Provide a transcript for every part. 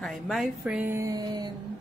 Hi, my friend.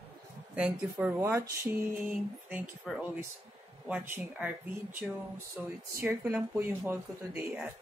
Thank you for watching. Thank you for always watching our video. So, share ko lang po yung haul ko today at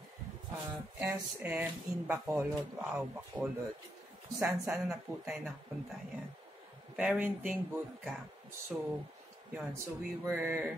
uh, SM in Bacolod. Wow, Bacolod. Saan-saan na po tayo nakapunta yan. Parenting Bootcamp. So, yon So, we were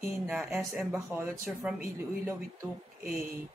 in uh, SM Bacolod. So, from Iloilo, we took a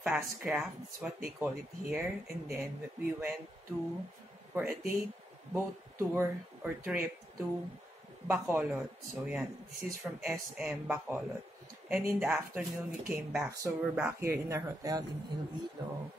fast craft. That's what they call it here. And then, we went to for a day boat tour or trip to Bacolod. So, yan. This is from SM Bacolod. And in the afternoon, we came back. So, we're back here in our hotel in Iloilo.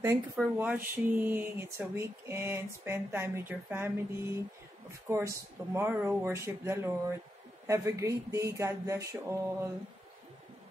Thank you for watching. It's a weekend. Spend time with your family. Of course, tomorrow, worship the Lord. Have a great day. God bless you all.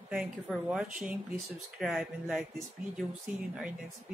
Thank you for watching. Please subscribe and like this video. See you in our next video.